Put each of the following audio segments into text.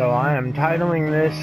So I am titling this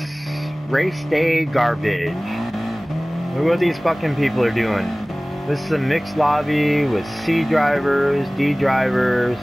Race Day Garbage. Look what these fucking people are doing. This is a mixed lobby with C drivers, D drivers,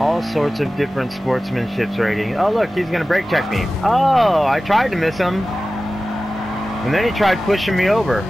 all sorts of different sportsmanships rating. Oh look, he's gonna brake check me. Oh, I tried to miss him. And then he tried pushing me over.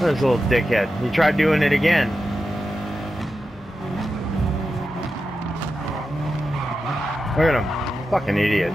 This little dickhead. He tried doing it again. Look at him. Fucking idiots.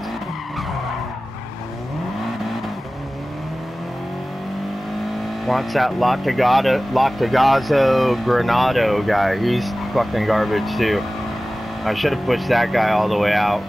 Wants that Latagado, Latagazo Granado guy. He's fucking garbage too. I should have pushed that guy all the way out.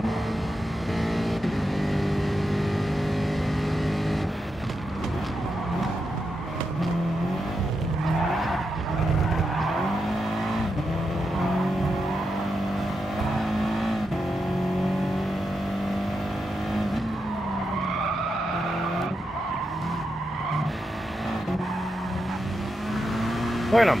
Look at him.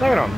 Look at him.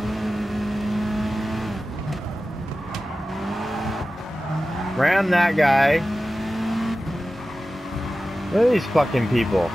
Ram that guy. Look at these fucking people.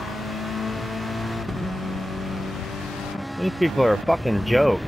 These people are a fucking joke.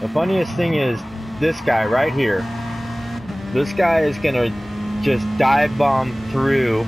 The funniest thing is this guy right here. This guy is gonna just dive bomb through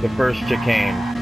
the first chicane.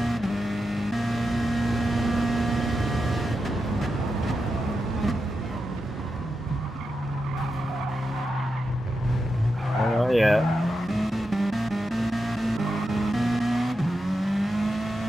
Yet.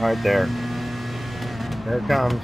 Right there. There comes.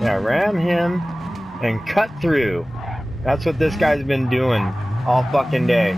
Yeah, ram him and cut through. That's what this guy's been doing all fucking day.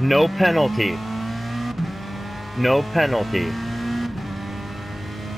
No penalty. No penalty.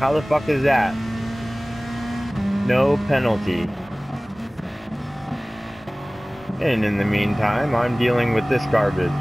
How the fuck is that? No penalty. And in the meantime, I'm dealing with this garbage.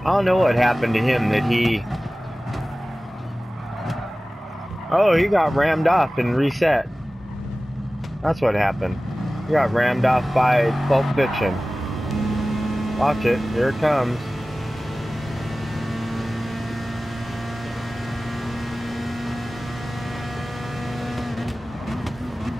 I don't know what happened to him that he... Oh, he got rammed off and reset. That's what happened. He got rammed off by Pulp Fiction. Watch it. Here it comes.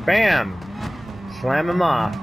Bam! Slam him off.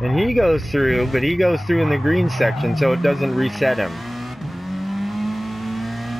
And he goes through, but he goes through in the green section so it doesn't reset him.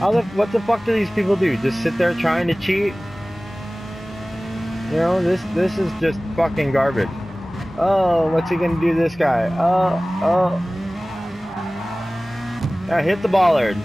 How the, what the fuck do these people do? Just sit there trying to cheat? You know, this this is just fucking garbage. Oh, what's he gonna do this guy? Oh, oh. Yeah, hit the bollard.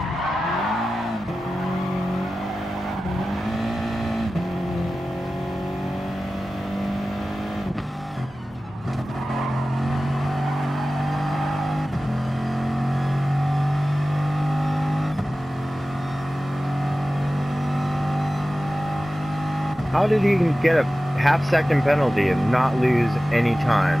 How did he get a half second penalty and not lose any time?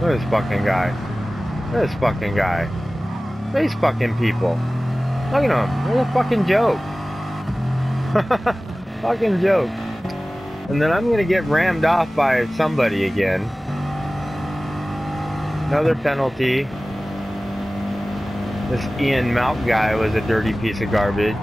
Look at this fucking guy. Look at this fucking guy. These fucking people. Look at him. What a fucking joke. fucking joke. And then I'm gonna get rammed off by somebody again. Another penalty. This Ian Malk guy was a dirty piece of garbage.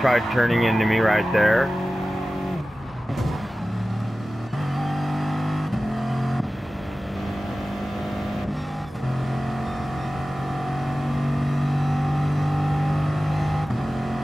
Tried turning into me right there.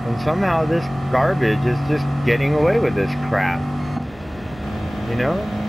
And somehow this garbage is just getting away with this crap. You know?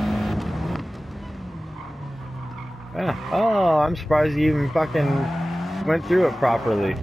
Yeah. Oh, I'm surprised he even fucking went through it properly.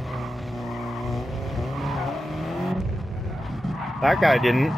That guy didn't.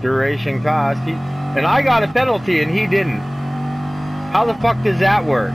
Duration cost. He, and I got a penalty and he didn't. How the fuck does that work?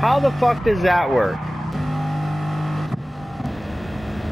How the fuck does that work?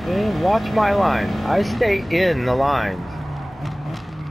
Okay, watch my line. I stay in the lines.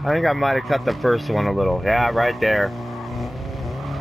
I think I might have cut the first one a little. Yeah, right there.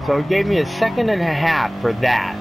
So it gave me a second and a half for that.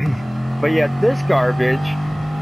but yet this garbage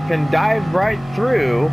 can dive right through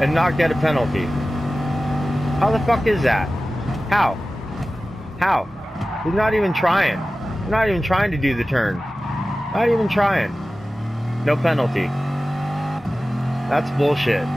and not get a penalty. How the fuck is that? How? How? He's not even trying. He's not even trying to do the turn. Not even trying. No penalty. That's bullshit.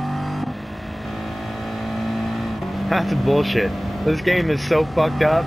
That's bullshit. This game is so fucked up.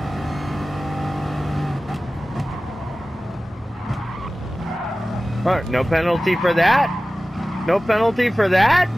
Alright, no penalty for that? No penalty for that?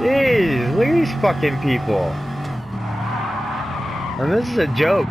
Jeez, look at these fucking people. And this is a joke.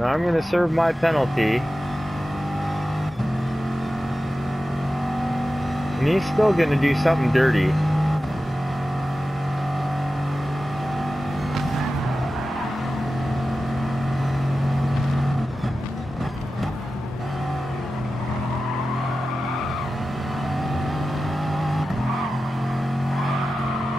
Now I'm going to serve my penalty. And he's still going to do something dirty.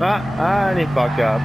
Ah, ah, and he fucked up.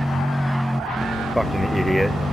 Fucking idiot.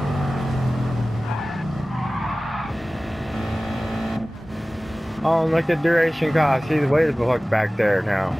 Oh, look at duration cost. He's way the fuck back there now.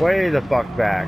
Way the fuck back.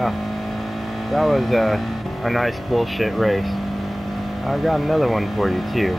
Oh, that was a, a nice bullshit race. I've got another one for you too.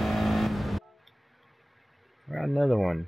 I Got another one.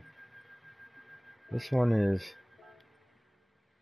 This one is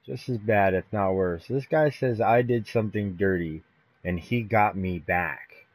just as bad, if not worse. This guy says I did something dirty, and he got me back.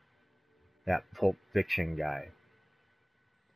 That Pulp Fiction guy.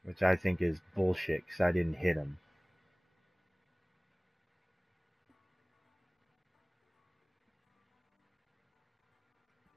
Which I think is bullshit, because I didn't hit him.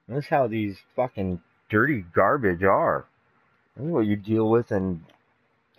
That's how these fucking dirty garbage are. This is what you deal with in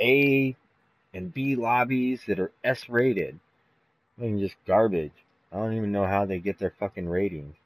A and B lobbies that are S rated. Mean, just garbage. I don't even know how they get their fucking ratings.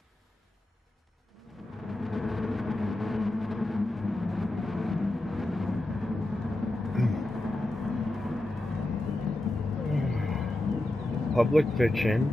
Public fiction.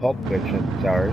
Pulp fiction, sorry.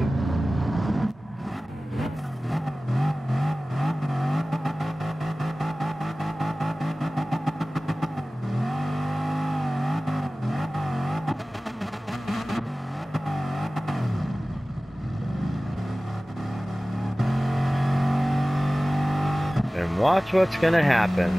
And watch what's gonna happen.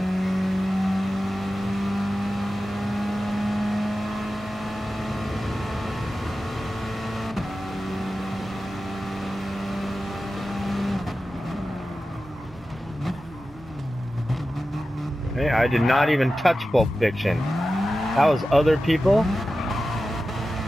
Hey, I did not even touch Pulp Fiction. That was other people.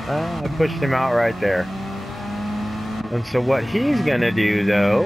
Uh, I pushed him out right there. And so what he's gonna do though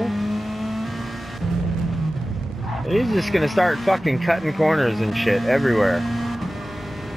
He's just gonna start fucking cutting corners and shit everywhere.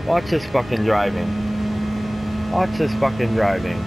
Watch this fucking driving. Watch this fucking driving.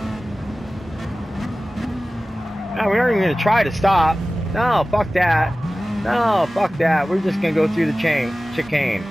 Now we aren't even gonna try to stop. No, fuck that. No, fuck that. We're just gonna go through the chain chicane.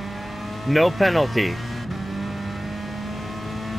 No penalty.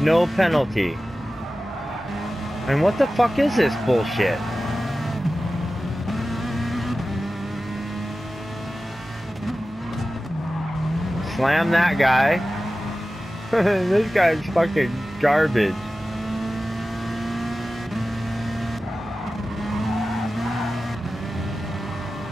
No penalty. And what the fuck is this bullshit? Slam that guy. this guy's fucking garbage.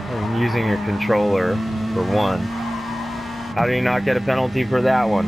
I'm using your controller for one. How do you not get a penalty for that one?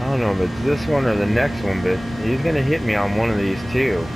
I don't know if it's this one or the next one, but he's gonna hit me on one of these two.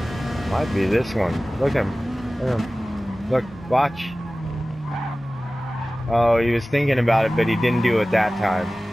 Might be this one. Look at him. Look, him. Look watch. Oh, he was thinking about it, but he didn't do it that time.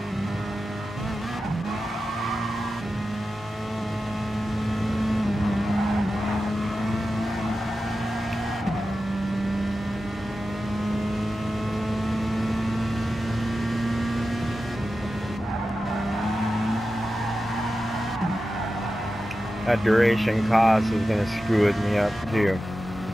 That duration cost is gonna screw with me up too.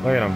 Look at him.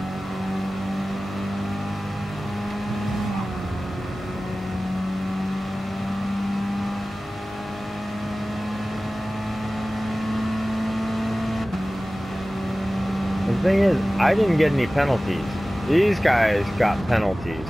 The thing is, I didn't get any penalties. These guys got penalties.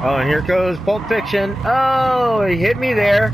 Oh, and here goes Pulp Fiction. Oh, he hit me there.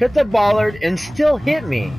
Hit the bollard and still hit me.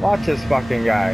Watch this fucking guy.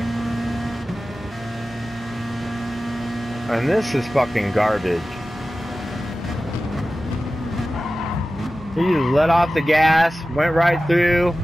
And this is fucking garbage. He just let off the gas, went right through,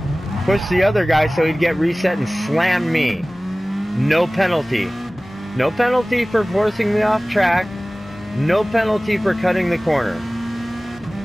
pushed the other guy so he'd get reset and slammed me. No penalty. No penalty for forcing me off track. No penalty for cutting the corner.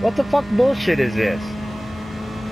What the fuck bullshit is this?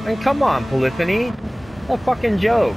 And come on, Polyphony. A fucking joke.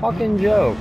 Fucking joke.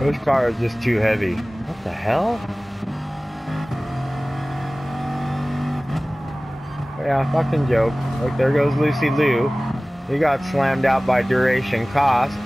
Those cars are just too heavy. What the hell? Yeah, fucking joke. Look, there goes Lucy Liu. He got slammed out by duration cost.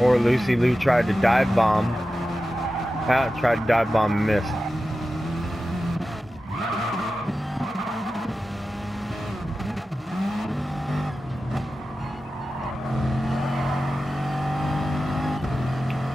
Or Lucy Lou tried to dive bomb. Ah, tried to dive bomb missed.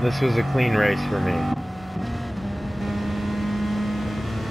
This was a clean race for me.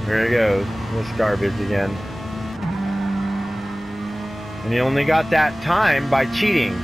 Here he goes. This garbage again. And he only got that time by cheating.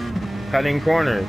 Cutting corners.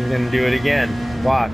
He's gonna do it again. Watch.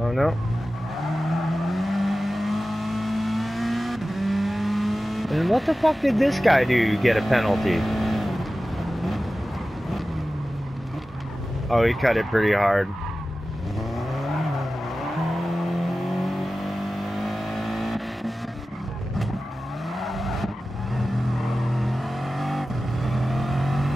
Oh no. And what the fuck did this guy do to get a penalty? Oh, he cut it pretty hard.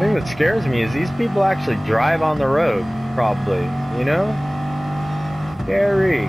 Thing that scares me is these people actually drive on the road, probably, you know? Scary.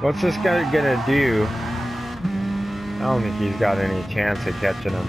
What's this guy gonna do? I don't think he's got any chance of catching him.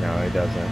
No, he doesn't.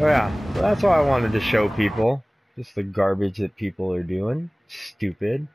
Oh yeah, well, that's why I wanted to show people. Just the garbage that people are doing. Stupid.